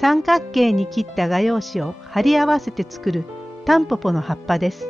三角形に切った画用紙を貼り合わせて作るタンポポの葉っぱです。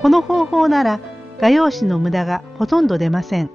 この方法なら画用紙の無駄がほとんど出ません。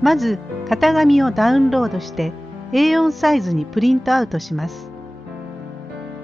まず型紙をダウンロードして A4 サイズにプリントアウトします。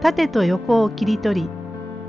縦と横を切り取り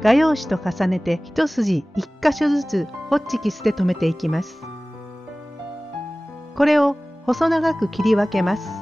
画用紙と重ねて一筋一箇所ずつホッチキスで留めていきます。これを細長く切り分けます。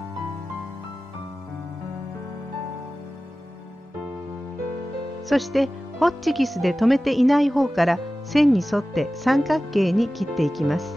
そしてホッチキスで留めていない方から線に沿って三角形に切っていきます。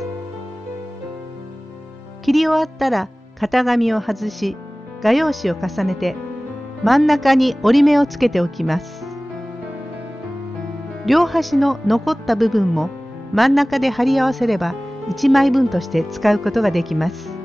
切り終わったら型紙を外し画用紙を重ねて真ん中に折り目をつけておきます。両端の残った部分も真ん中で貼り合わせれば1枚分として使うことができます。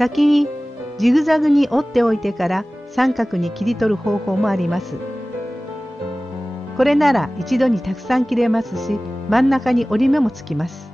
先にジグザグに折っておいてから三角に切り取る方法もあります。これなら一度にたくさん切れますし真ん中に折り目もつきます。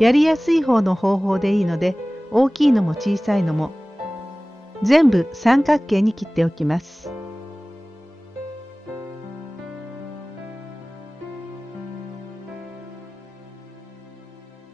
やりやすい方の方法でいいので大きいのも小さいのも全部三角形に切っておきます。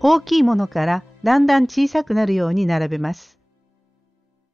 大きいものからだんだん小さくなるように並べます。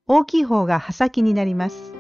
大きい方が刃先になります。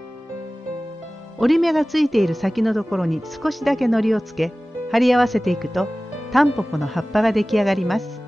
折り目がついている先のところに少しだけ糊をつけ貼り合わせていくとタンポポの葉っぱが出来上がります。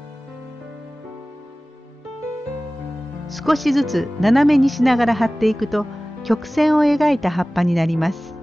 少しずつ斜めにしながら貼っていくと曲線を描いた葉っぱになります。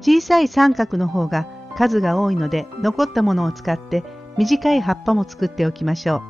小さい三角の方が数が多いので残ったものを使って短い葉っぱも作っておきましょう。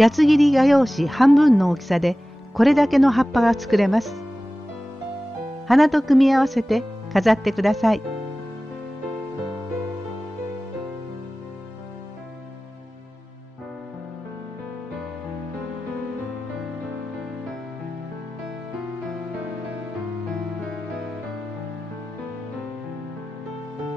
八つ切り画用紙半分の大きさでこれだけの葉っぱが作れます。花と組み合わせて飾ってください。